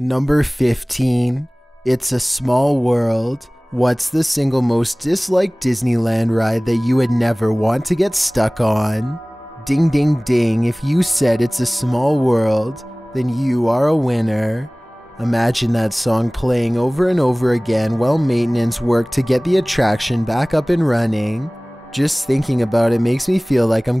Number 15. It's a Small World. What's the single most disliked Disneyland ride that you would never want to get stuck on? Ding ding ding, if you said it's a small world, then you are a winner. Imagine that song playing over and over again while maintenance work to get the attraction back up and running. Just thinking about it makes me feel like I'm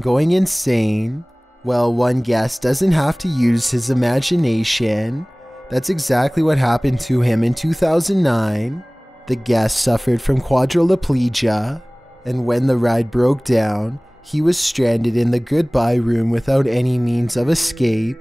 going insane. Well, one guest doesn't have to use his imagination. That's exactly what happened to him in 2009. The guest suffered from quadriplegia, and when the ride broke down, he was stranded in the goodbye room without any means of escape,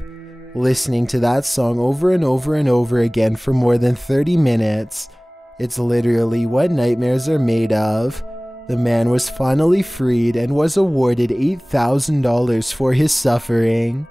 listening to that song over and over and over again for more than 30 minutes. It's literally what nightmares are made of. The man was finally freed and was awarded $8,000 for his suffering.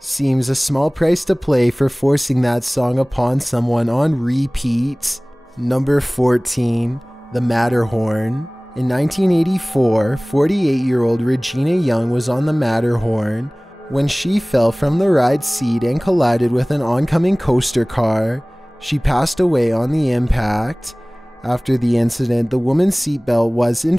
Seems a small price to pay for forcing that song upon someone on repeat. Number 14, The Matterhorn. In 1984, 48 year old Regina Young was on the Matterhorn when she fell from the ride seat and collided with an oncoming coaster car. She passed away on the impact. After the incident, the woman's seatbelt was in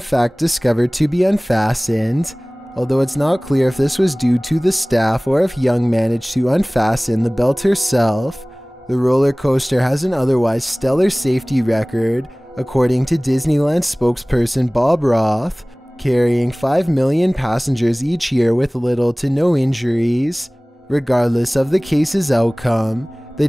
fact discovered to be unfastened, although it's not clear if this was due to the staff or if Young managed to unfasten the belt herself. The roller coaster has an otherwise stellar safety record, according to Disneyland spokesperson Bob Roth, carrying 5 million passengers each year with little to no injuries. Regardless of the case's outcome, the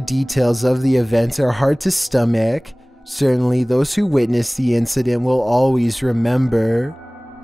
details of the event are hard to stomach. Certainly, those who witnessed the incident will always remember.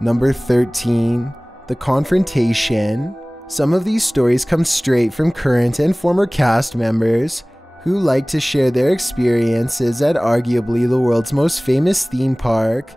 Number 13 The Confrontation. Some of these stories come straight from current and former cast members who like to share their experiences at arguably the world's most famous theme park.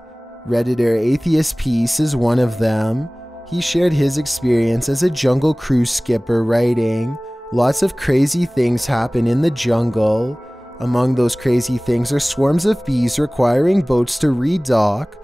Redditor Atheist Peace is one of them. He shared his experience as a jungle cruise skipper, writing, Lots of crazy things happen in the jungle. Among those crazy things are swarms of bees requiring boats to redock,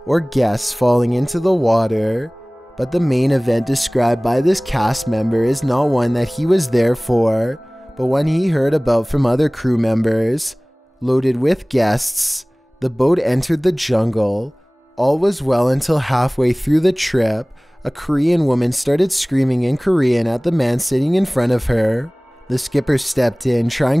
or guests falling into the water. But the main event described by this cast member is not one that he was there for, but one he heard about from other crew members. Loaded with guests, the boat entered the jungle. All was well until halfway through the trip, a Korean woman started screaming in Korean at the man sitting in front of her. The skipper stepped in, trying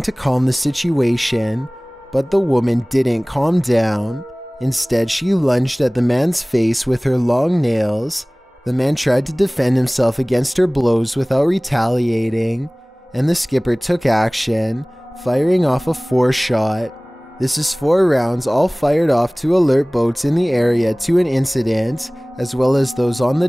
to calm the situation, but the woman didn't calm down. Instead, she lunged at the man's face with her long nails. The man tried to defend himself against her blows without retaliating, and the skipper took action, firing off a four shot. This is four rounds, all fired off to alert boats in the area to an incident, as well as those on the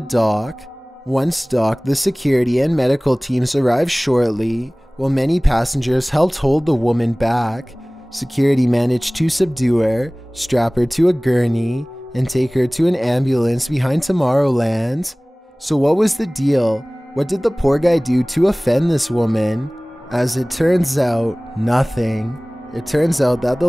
dock. Once docked, the security and medical teams arrived shortly, while many passengers helped hold the woman back. Security managed to subdue her, strap her to a gurney, and take her to an ambulance behind Tomorrowland. So, what was the deal? What did the poor guy do to offend this woman? As it turns out, nothing. It turns out that the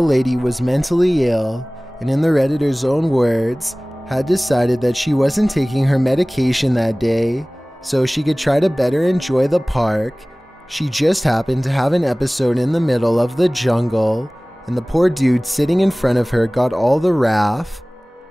lady was mentally ill, and in the Redditor's own words, had decided that she wasn't taking her medication that day, so she could try to better enjoy the park. She just happened to have an episode in the middle of the jungle, and the poor dude sitting in front of her got all the wrath.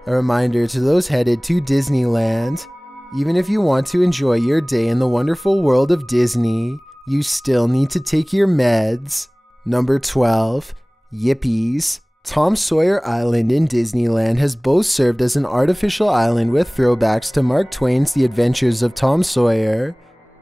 A reminder to those headed to Disneyland even if you want to enjoy your day in the wonderful world of Disney, you still need to take your meds. Number 12, Yippies. Tom Sawyer Island in Disneyland has both served as an artificial island with throwbacks to Mark Twain's The Adventures of Tom Sawyer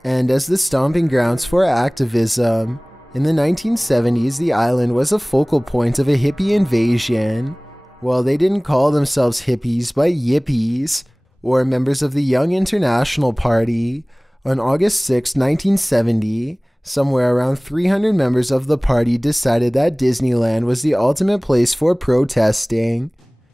and as the stomping grounds for activism. In the 1970s, the island was a focal point of a hippie invasion. Well, they didn't call themselves hippies, but yippies or members of the Young International Party. On August 6, 1970, somewhere around 300 members of the party decided that Disneyland was the ultimate place for protesting.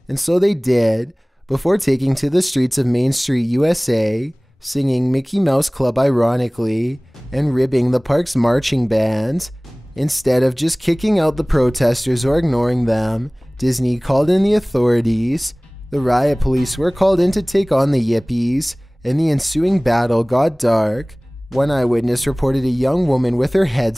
And so they did, before taking to the streets of Main Street, USA, singing Mickey Mouse Club ironically, and ribbing the park's marching band. Instead of just kicking out the protesters or ignoring them, Disney called in the authorities, the riot police were called in to take on the Yippies, and the ensuing battle got dark. One eyewitness reported a young woman with her head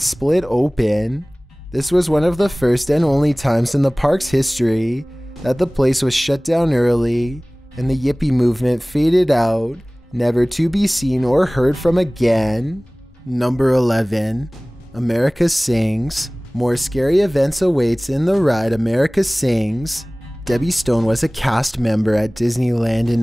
split open. This was one of the first and only times in the park's history that the place was shut down early and the Yippie movement faded out, never to be seen or heard from again. Number 11. America Sings. More scary events awaits in the ride America Sings. Debbie Stone was a cast member at Disneyland in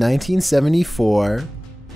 1974,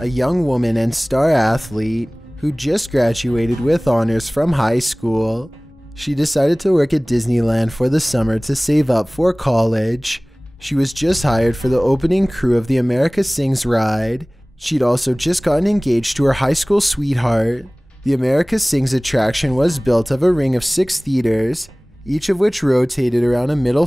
a young woman and star athlete who just graduated with honors from high school. She decided to work at Disneyland for the summer to save up for college. She was just hired for the opening crew of the America Sings ride. She'd also just gotten engaged to her high school sweetheart. The America Sings attraction was built of a ring of six theaters, each of which rotated around a middle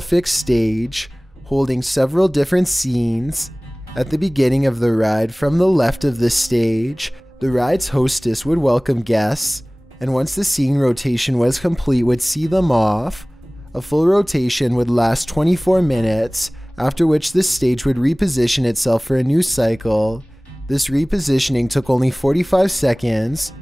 fixed stage, holding several different scenes. At the beginning of the ride, from the left of the stage, the ride's hostess would welcome guests, and once the scene rotation was complete, would see them off. A full rotation would last 24 minutes, after which the stage would reposition itself for a new cycle. This repositioning took only 45 seconds.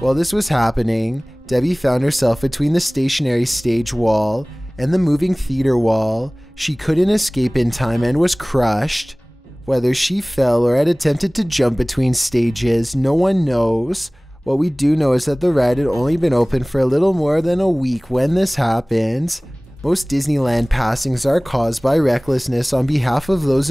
While this was happening, Debbie found herself between the stationary stage wall and the moving theater wall. She couldn't escape in time and was crushed. Whether she fell or had attempted to jump between stages, no one knows. What we do know is that the ride had only been open for a little more than a week when this happened. Most Disneyland passings are caused by recklessness on behalf of those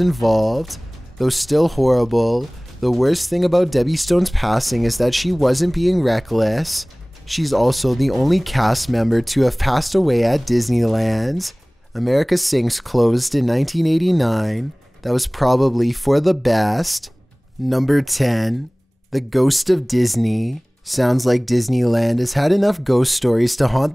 involved. Though still horrible, the worst thing about Debbie Stone's passing is that she wasn't being reckless. She's also the only cast member to have passed away at Disneyland. America Sings closed in 1989. That was probably for the best. Number 10. The Ghost of Disney. Sounds like Disneyland has had enough ghost stories to haunt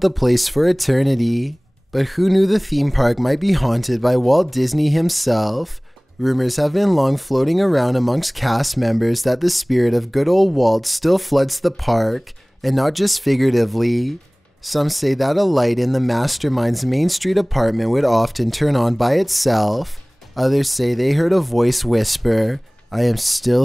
the place for eternity. But who knew the theme park might be haunted by Walt Disney himself? Rumors have been long floating around amongst cast members that the spirit of good old Walt still floods the park, and not just figuratively. Some say that a light in the mastermind's Main Street apartment would often turn on by itself. Others say they heard a voice whisper, I am still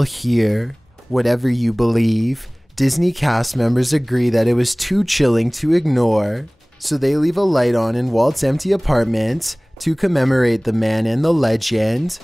here. Whatever you believe, Disney cast members agree that it was too chilling to ignore, so they leave a light on in Walt's empty apartment to commemorate the man and the legend,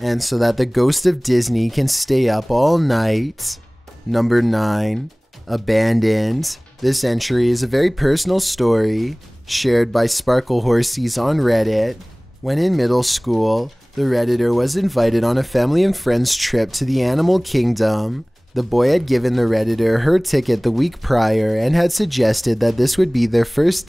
and so that the ghost of Disney can stay up all night. Number 9. Abandoned. This entry is a very personal story shared by Sparkle Horsies on Reddit. When in middle school, the Redditor was invited on a family and friends trip to the Animal Kingdom. The boy had given the Redditor her ticket the week prior and had suggested that this would be their first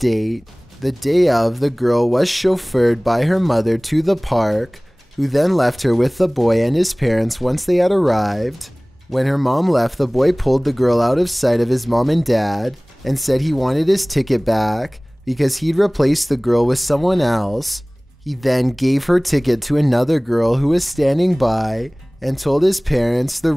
date. The day of, the girl was chauffeured by her mother to the park, who then left her with the boy and his parents once they had arrived. When her mom left, the boy pulled the girl out of sight of his mom and dad and said he wanted his ticket back because he'd replaced the girl with someone else. He then gave her ticket to another girl who was standing by and told his parents the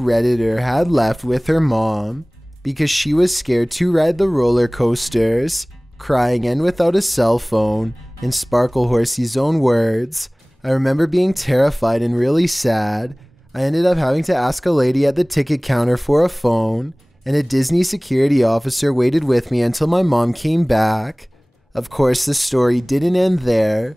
Redditor had left with her mom because she was scared to ride the roller coasters, crying and without a cell phone, in Sparkle Horsey's own words. I remember being terrified and really sad. I ended up having to ask a lady at the ticket counter for a phone, and a Disney security officer waited with me until my mom came back. Of course, the story didn't end there.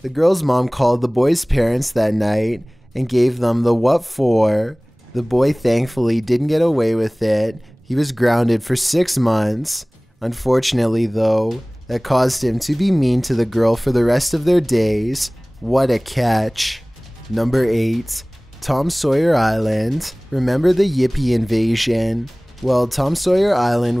The girl's mom called the boy's parents that night and gave them the what for. The boy thankfully didn't get away with it. He was grounded for six months. Unfortunately, though, that caused him to be mean to the girl for the rest of their days. What a catch. Number 8. Tom Sawyer Island. Remember the Yippie invasion? Well, Tom Sawyer Island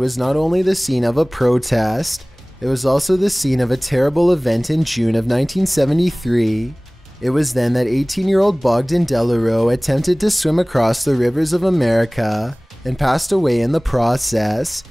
was not only the scene of a protest, it was also the scene of a terrible event in June of 1973. It was then that 18 year old Bogdan Delaroe attempted to swim across the rivers of America and passed away in the process.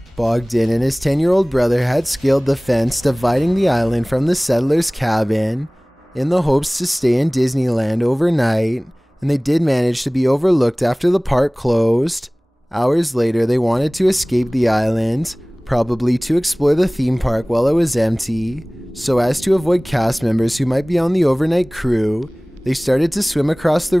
Bogdan and his 10 year old brother had scaled the fence dividing the island from the settler's cabin in the hopes to stay in Disneyland overnight, and they did manage to be overlooked after the park closed. Hours later, they wanted to escape the island, probably to explore the theme park while it was empty. So, as to avoid cast members who might be on the overnight crew, they started to swim across the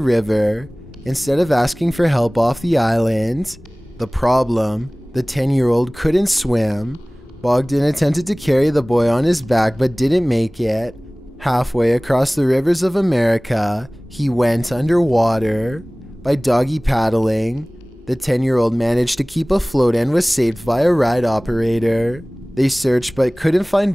river instead of asking for help off the island. The problem the 10 year old couldn't swim. Bogdan attempted to carry the boy on his back but didn't make it. Halfway across the rivers of America, he went underwater. By doggy paddling, the 10 year old managed to keep afloat and was saved by a ride operator. They searched but couldn't find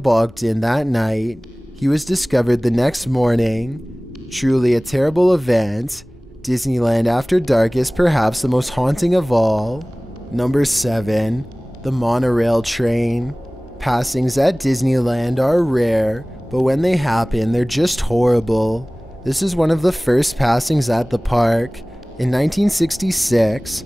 Bogdan that night. He was discovered the next morning. Truly a terrible event. Disneyland After Dark is perhaps the most haunting of all. Number 7. The Monorail Train. Passings at Disneyland are rare, but when they happen, they're just horrible. This is one of the first passings at the park. In 1966,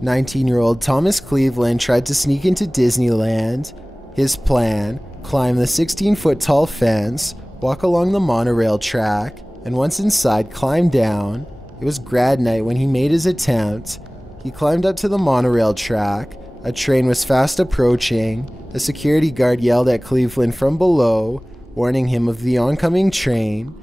19 year old Thomas Cleveland tried to sneak into Disneyland. His plan climb the 16 foot tall fence, walk along the monorail track, and once inside, climb down. It was grad night when he made his attempt. He climbed up to the monorail track. A train was fast approaching. A security guard yelled at Cleveland from below, warning him of the oncoming train.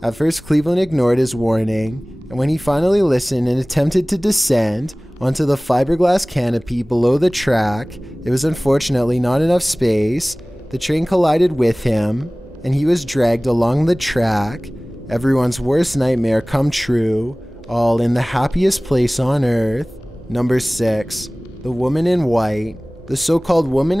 At first, Cleveland ignored his warning, and when he finally listened and attempted to descend onto the fiberglass canopy below the track, there was unfortunately not enough space. The train collided with him, and he was dragged along the track. Everyone's worst nightmare come true, all in the happiest place on earth. Number 6. The Woman in White. The so called Woman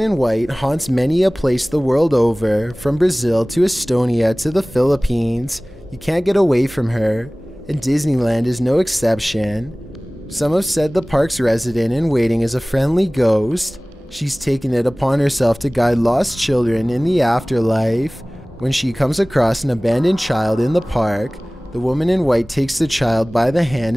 in White haunts many a place the world over, from Brazil to Estonia to the Philippines. You can't get away from her, and Disneyland is no exception. Some have said the park's resident in waiting is a friendly ghost. She's taken it upon herself to guide lost children in the afterlife. When she comes across an abandoned child in the park, the woman in white takes the child by the hand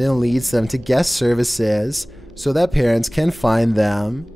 and leads them to guest services so that parents can find them.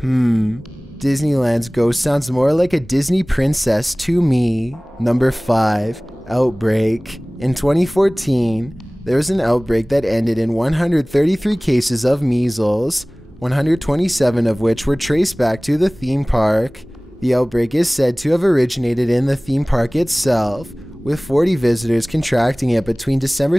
Hmm. Disneyland's ghost sounds more like a Disney princess to me. Number 5. Outbreak. In 2014, there was an outbreak that ended in 133 cases of measles, 127 of which were traced back to the theme park. The outbreak is said to have originated in the theme park itself, with 40 visitors contracting it between December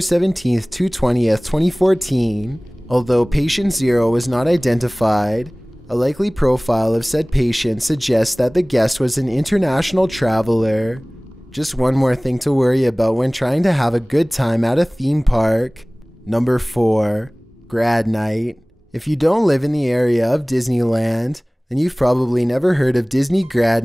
17th to 20th, 2014. Although patient zero was not identified, a likely profile of said patient suggests that the guest was an international traveler. Just one more thing to worry about when trying to have a good time at a theme park. Number 4. Grad Night. If you don't live in the area of Disneyland, then you've probably never heard of Disney Grad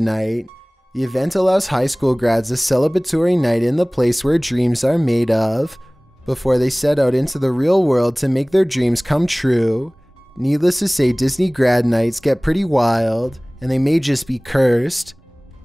Night. The event allows high school grads a celebratory night in the place where dreams are made of, before they set out into the real world to make their dreams come true. Needless to say, Disney grad nights get pretty wild, and they may just be cursed.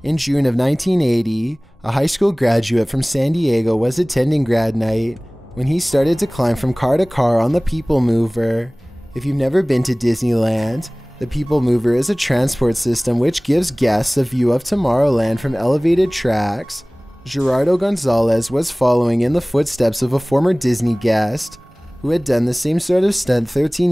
In June of 1980, a high school graduate from San Diego was attending grad night when he started to climb from car to car on the People Mover. If you've never been to Disneyland, the People Mover is a transport system which gives guests a view of Tomorrowland from elevated tracks. Gerardo Gonzalez was following in the footsteps of a former Disney guest who had done the same sort of stunt 13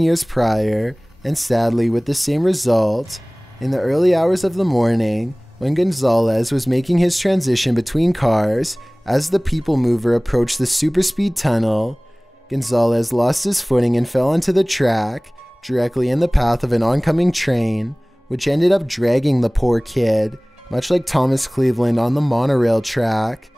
years prior, and sadly with the same result. In the early hours of the morning, when Gonzalez was making his transition between cars, as the people mover approached the superspeed tunnel, Gonzalez lost his footing and fell onto the track, directly in the path of an oncoming train, which ended up dragging the poor kid, much like Thomas Cleveland on the monorail track.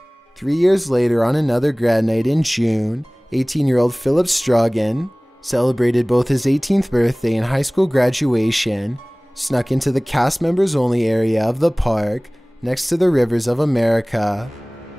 Three years later, on another grad night in June, 18 year old Philip Straughan celebrated both his 18th birthday and high school graduation snuck into the cast members only area of the park next to the rivers of America.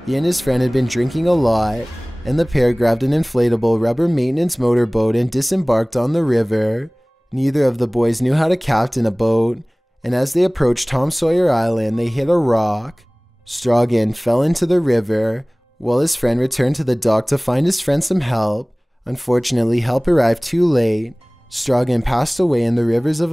He and his friend had been drinking a lot, and the pair grabbed an inflatable rubber maintenance motorboat and disembarked on the river. Neither of the boys knew how to captain a boat, and as they approached Tom Sawyer Island, they hit a rock. Strogan fell into the river, while his friend returned to the dock to find his friend some help. Unfortunately, help arrived too late. Straughan passed away in the rivers of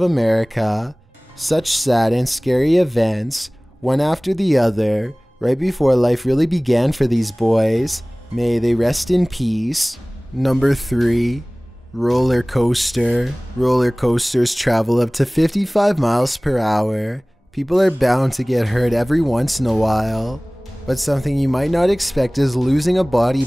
America. Such sad and scary events, one after the other, right before life really began for these boys. May they rest in peace. Number 3. Roller coaster. Roller coasters travel up to 55 miles per hour. People are bound to get hurt every once in a while. But something you might not expect is losing a body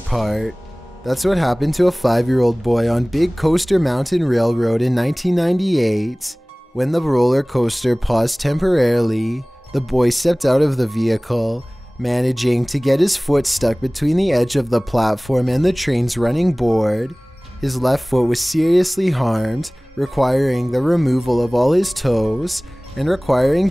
part. That's what happened to a 5 year old boy on Big Coaster Mountain Railroad in 1998. When the roller coaster paused temporarily, The boy stepped out of the vehicle, managing to get his foot stuck between the edge of the platform and the train's running board. His left foot was seriously harmed, requiring the removal of all his toes and requiring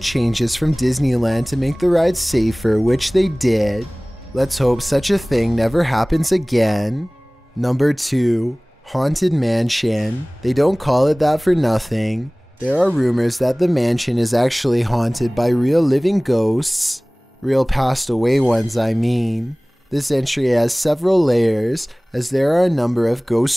changes from Disneyland to make the ride safer, which they did. Let's hope such a thing never happens again. Number 2. Haunted Mansion. They don't call it that for nothing. There are rumors that the mansion is actually haunted by real living ghosts. Real passed away ones, I mean. This entry has several layers, as there are a number of ghost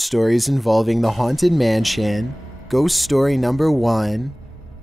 stories involving the haunted mansion. Ghost story number 1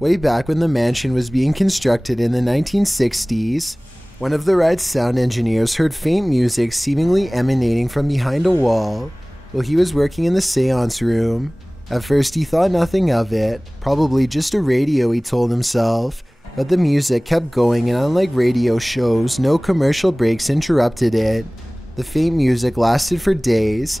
Way back when the mansion was being constructed in the 1960s, one of the ride's sound engineers heard faint music seemingly emanating from behind a wall while he was working in the seance room. At first, he thought nothing of it, probably just a radio, he told himself. But the music kept going, and unlike radio shows, no commercial breaks interrupted it. The faint music lasted for days,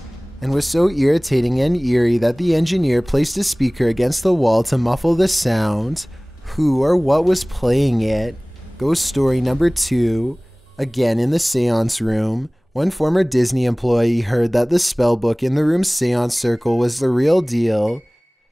and was so irritating and eerie that the engineer placed a speaker against the wall to muffle the sound. Who or what was playing it? Ghost story number two. Again in the seance room, one former Disney employee heard that the spell book in the room's seance circle was the real deal.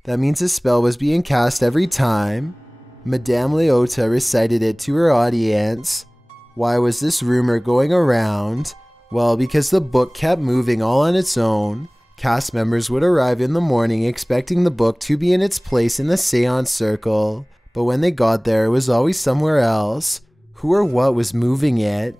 That means a spell was being cast every time. Madame Leota recited it to her audience. Why was this rumor going around? Well, because the book kept moving all on its own. Cast members would arrive in the morning expecting the book to be in its place in the seance circle, but when they got there, it was always somewhere else. Who or what was moving it?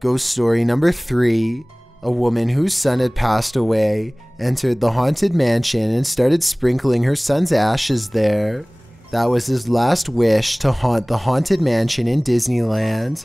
Ghost story number three a woman whose son had passed away entered the haunted mansion and started sprinkling her son's ashes there. That was his last wish to haunt the haunted mansion in Disneyland.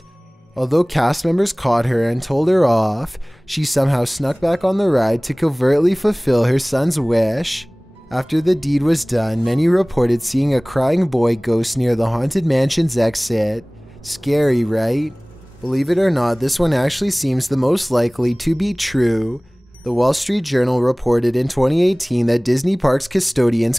Although cast members caught her and told her off, she somehow snuck back on the ride to covertly fulfill her son's wish. After the deed was done, many reported seeing a crying boy ghost near the haunted mansion's exit. Scary, right? Believe it or not, this one actually seems the most likely to be true. The Wall Street Journal reported in 2018 that Disney Parks custodians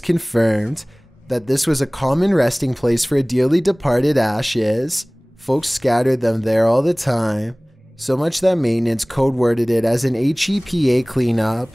confirmed that this was a common resting place for a dearly departed ashes. Folks scattered them there all the time, so much that maintenance code worded it as an HEPA cleanup,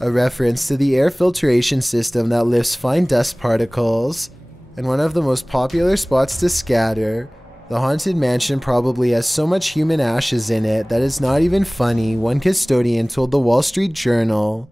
a reference to the air filtration system that lifts fine dust particles. And one of the most popular spots to scatter the Haunted Mansion probably has so much human ashes in it that it's not even funny, one custodian told the Wall Street Journal.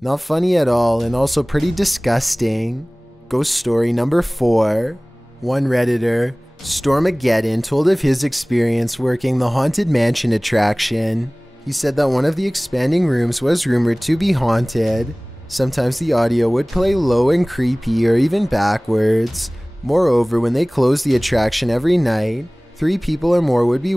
Not funny at all, and also pretty disgusting. Ghost story number 4. One Redditor, Stormageddon, told of his experience working the Haunted Mansion attraction. He said that one of the expanding rooms was rumored to be haunted. Sometimes the audio would play low and creepy or even backwards. Moreover, when they closed the attraction every night, three people or more would be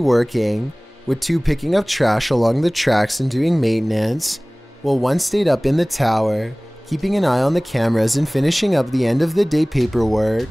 working, with two picking up trash along the tracks and doing maintenance, while one stayed up in the tower, keeping an eye on the cameras and finishing up the end of the day paperwork.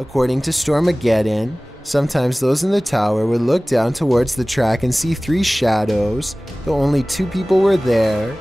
According to Stormageddon, sometimes those in the tower would look down towards the track and see three shadows, though only two people were there.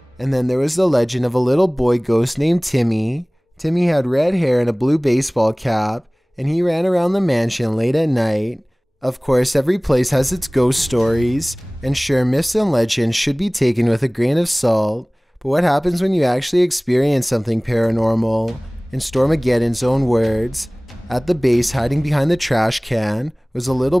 And then there was the legend of a little boy ghost named Timmy, Timmy had red hair and a blue baseball cap, and he ran around the mansion late at night. Of course, every place has its ghost stories, and sure, myths and legends should be taken with a grain of salt, but what happens when you actually experience something paranormal? In Stormageddon's own words, at the base, hiding behind the trash can, was a little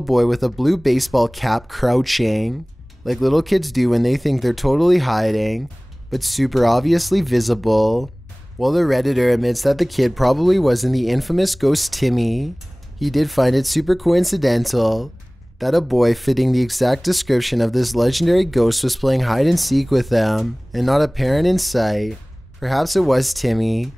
boy with a blue baseball cap crouching, like little kids do when they think they're totally hiding, but super obviously visible. While the Redditor admits that the kid probably wasn't the infamous ghost Timmy, he did find it super coincidental that a boy fitting the exact description of this legendary ghost was playing hide and seek with them and not a parent in sight. Perhaps it was Timmy,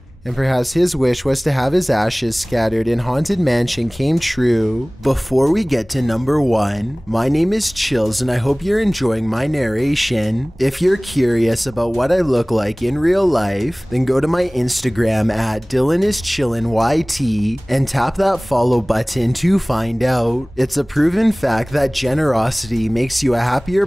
and perhaps his wish was to have his ashes scattered in Haunted Mansion came true. Before we get to number one, my name is Chills and I hope you're enjoying my narration. If you're curious about what I look like in real life, then go to my Instagram at DylanIsChillinYT and tap that follow button to find out. It's a proven fact that generosity makes you a happier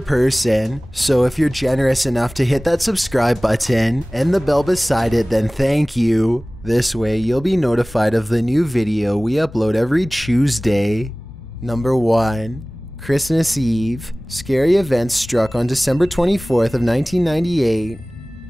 person, so if you're generous enough to hit that subscribe button and the bell beside it, then thank you. This way, you'll be notified of the new video we upload every Tuesday. Number 1. Christmas Eve. Scary events struck on December 24th of 1998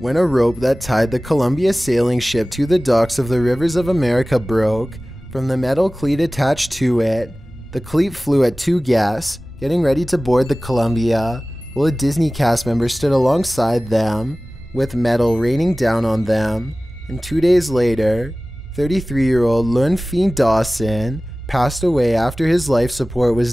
when a rope that tied the Columbia sailing ship to the docks of the rivers of America broke from the metal cleat attached to it. The cleat flew at two guests, getting ready to board the Columbia, while a Disney cast member stood alongside them, with metal raining down on them. And two days later, 33 year old Luan Phi Dawson passed away after his life support was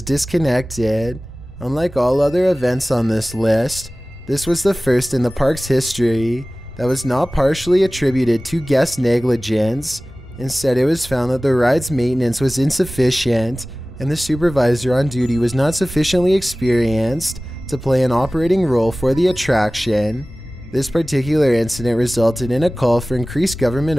disconnected. Unlike all other events on this list, this was the first in the park's history that was not partially attributed to guest negligence. Instead, it was found that the ride's maintenance was insufficient and the supervisor on duty was not sufficiently experienced to play an operating role for the attraction. This particular incident resulted in a call for increased government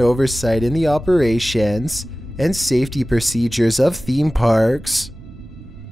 oversight in the operations and safety procedures of theme parks.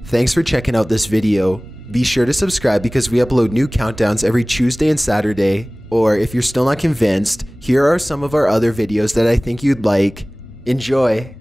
Thanks for checking out this video. Be sure to subscribe because we upload new countdowns every Tuesday and Saturday. Or if you're still not convinced, here are some of our other videos that I think you'd like. Enjoy!